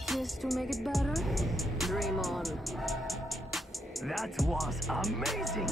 like this to make it better? Dream on. That was amazing.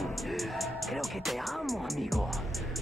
Creo que te amo, amigo.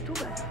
Tú ves.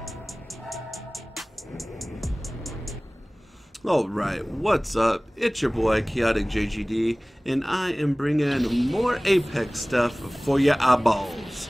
Alright, what's up? It's your boy Chaotic JGD, and I am bringing more Apex stuff for your eyeballs.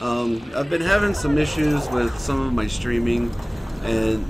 Um, I've been having some issues with some of my streaming, and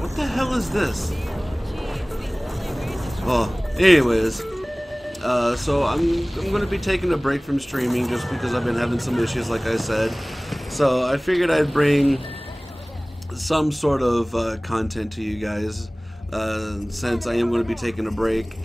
what the hell is this? Well, anyways, uh, so I'm, I'm going to be taking a break from streaming just because I've been having some issues, like I said. So I figured I'd bring some sort of uh, content to you guys uh, since I am going to be taking a break.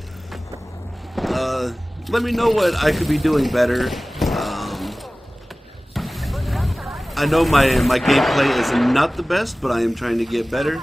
Uh, let me know what I could be doing better. Um, I know my my gameplay is not the best, but I am trying to get better.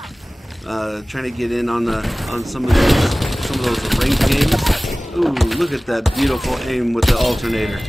Uh, trying to get in on the on some of those some of those ranked games. Ooh, look at that beautiful aim with the alternator.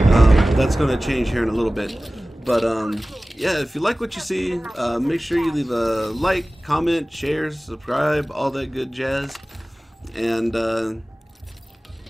Um, that's going to change here in a little bit. But um, yeah, if you like what you see, uh, make sure you leave a like, comment, share, subscribe, all that good jazz. And uh,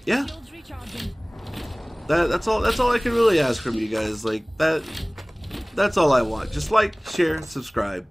yeah, that that's all. That's all I can really ask from you guys. Like that. That's all I want. Just like, share, subscribe.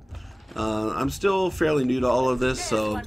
Uh, I'm still fairly new to all of this, so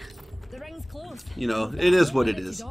you know it is what it is.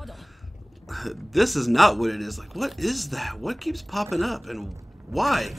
This is not what it is. Like, what is that? What keeps popping up and why?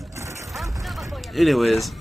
Anyways,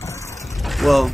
well,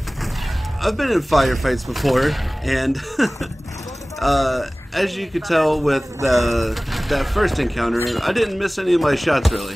I've been in firefights before, and uh, as you could tell with the that first encounter, I didn't miss any of my shots really,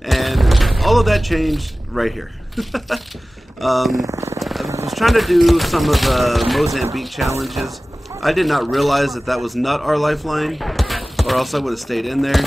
and all of that changed right here. um, I was trying to do some of the Mozambique challenges. I did not realize that that was not our lifeline, or else I would have stayed in there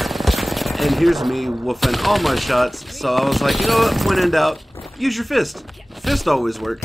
and here's me woofing all my shots. So I was like, you know what? When in doubt, use your fist. Fist always work.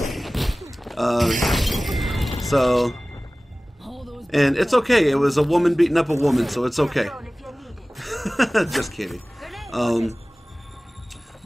Uh, so, and it's okay. It was a woman beating up a woman, so it's okay. Just kidding. Um,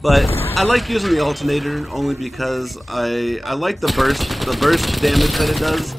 but I like using the alternator only because I I like the burst the burst damage that it does.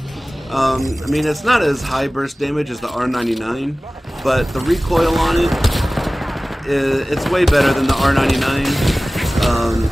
Um, I mean, it's not as high burst damage as the R99, but the recoil on it it's way better than the R99. Um,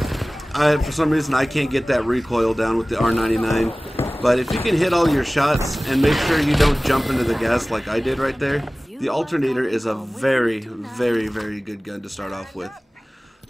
I, for some reason, I can't get that recoil down with the R99. But if you can hit all your shots and make sure you don't jump into the gas like I did right there, the alternator is a very, very, very good gun to start off with.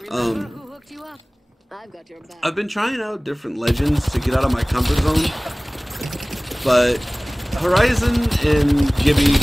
Um, I've been trying out different legends to get out of my comfort zone, but Horizon and Gibby,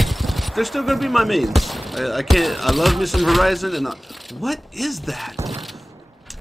they're still going to be my mains. I, I, can't. I love me some Horizon, and I, what is that?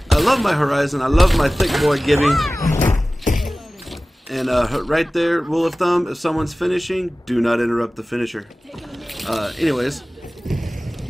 I love my Horizon. I love my thick boy Gibby. And uh, right there, rule of thumb: if someone's finishing, do not interrupt the finisher. Uh, anyways,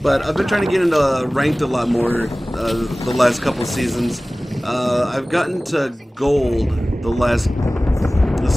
but I've been trying to get into ranked a lot more uh, the last couple seasons. Uh, I've gotten to gold the last.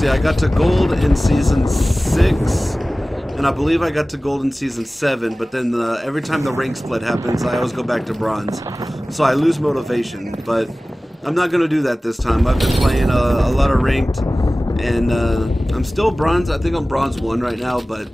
See, I got to gold in season six and I believe I got to gold in season 7, but then the, every time the rank split happens, I always go back to bronze. So I lose motivation, but I'm not going to do that this time. I've been playing a, a lot of ranked, and uh, I'm still bronze. I think I'm bronze 1 right now, but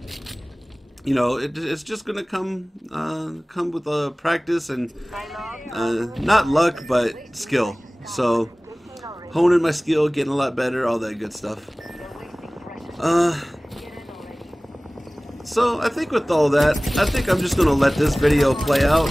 you know, it, it's just going to come uh, come with uh, practice and uh, not luck, but skill. So honing my skill, getting a lot better, all that good stuff. Uh, so I think with all that, I think I'm just going to let this video play out.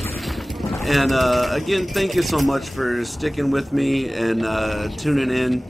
And uh, again, thank you so much for sticking with me and uh, tuning in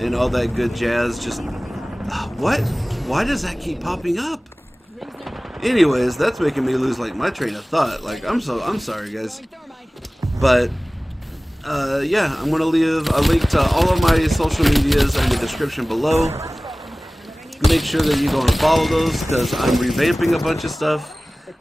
and all that good jazz. Just, uh, what? Why does that keep popping up? Anyways, that's making me lose like my train of thought. Like, I'm so, I'm sorry guys. But, uh, yeah, I'm going to leave a link to all of my social medias in the description below make sure that you go and follow those because I'm revamping a bunch of stuff.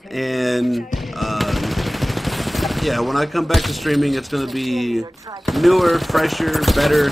And um, yeah, when I come back to streaming, it's going to be newer, fresher, better,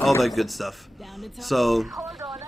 all that good stuff. So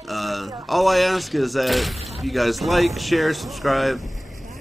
uh, all I ask is that you guys like, share, subscribe,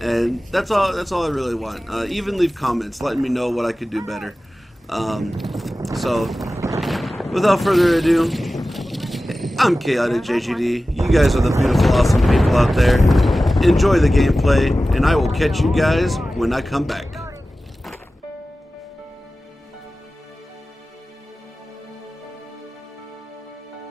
and that's all. That's all I really want. Uh, even leave comments, letting me know what I could do better. Um, so, without further ado, I'm Chaotic JGD. You guys are the beautiful, awesome people out there. enjoy the gameplay, and I will catch you guys when I come back.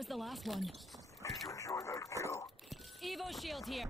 Was the last one. Did you enjoy that kill? Evo shield here.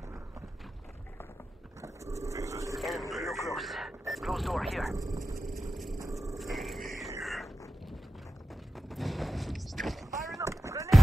Enemy real close. Close door here. Firing up. Grenade.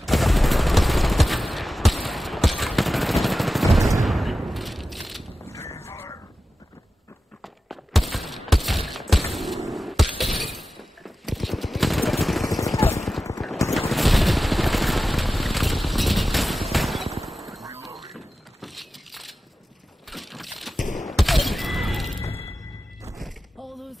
All those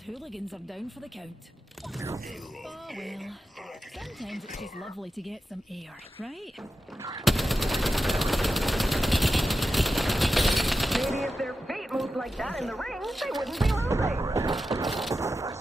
are down for the count. Oh well. Sometimes it's just lovely to get some air, right? Maybe if their feet moved like that in the ring, they wouldn't be losing.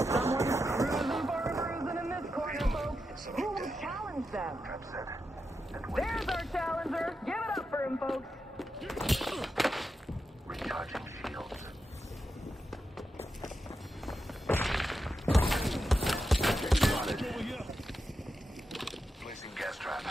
Someone's cruising for a bruising in this corner, folks. Who will challenge them? There's our challenger. Give it up for him, folks. Recharging shields. Placing gas trap.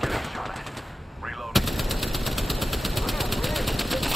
Getting shot at. Reloading.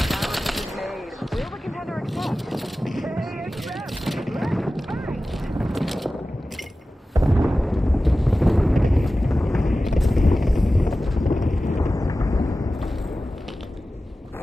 Challenge is made. Will the contender accept? They accept. Let's fight.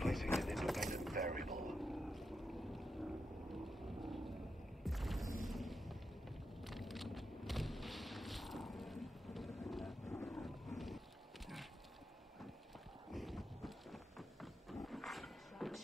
Placing an independent variable.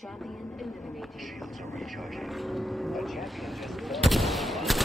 Champion eliminated. Shields are recharging. A champion just fell.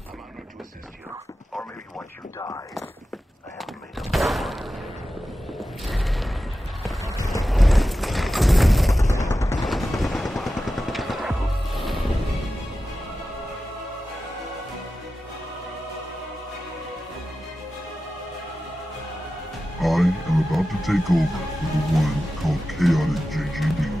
I am about to take over for the one called Chaotic JGD.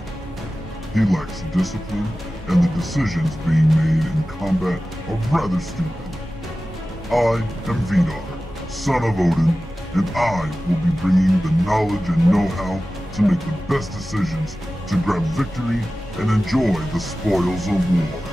He lacks discipline, and the decisions being made in combat are rather stupid. I am Vidar, son of Odin, and I will be bringing the knowledge and know-how to make the best decisions to grab victory and enjoy the spoils of war.